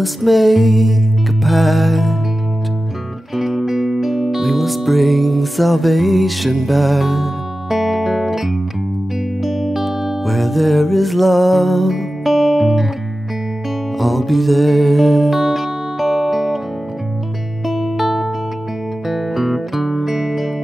must make a pact. We must bring salvation back. Where there is love, I'll be there.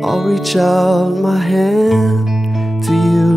I'll reach out my hand to you.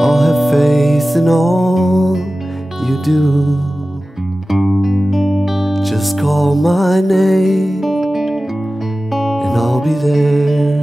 I'll have faith in all do. Just call my name and I'll be there.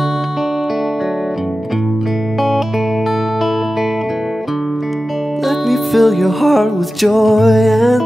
Let me fill your heart with joy and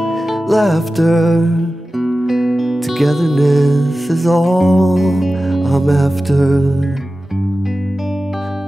laughter. Togetherness is all I'm after.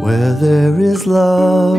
Where there is love,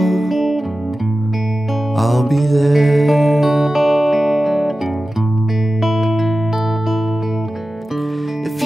I'll be there.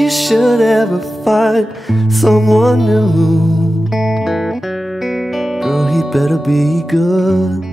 You should ever find someone new, girl, he better be good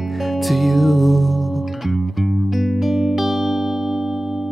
to you.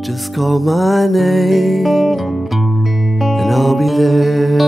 Just call my name and I'll be there.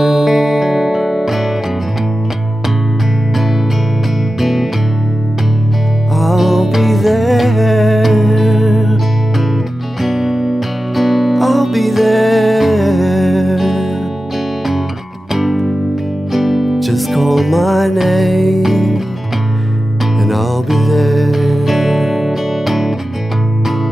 I'll be there.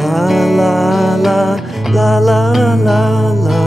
La la la la la la la.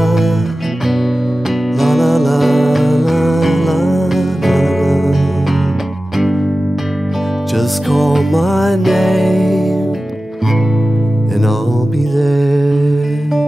Just call my name and I'll be there.